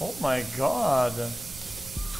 Oh my god.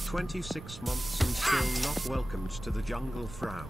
26 months and still not welcomed to the jungle frown.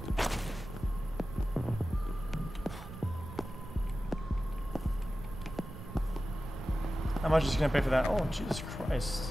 How much is he gonna pay for that? Oh, Jesus Christ.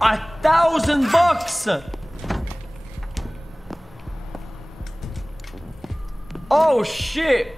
A thousand bucks! Oh shit!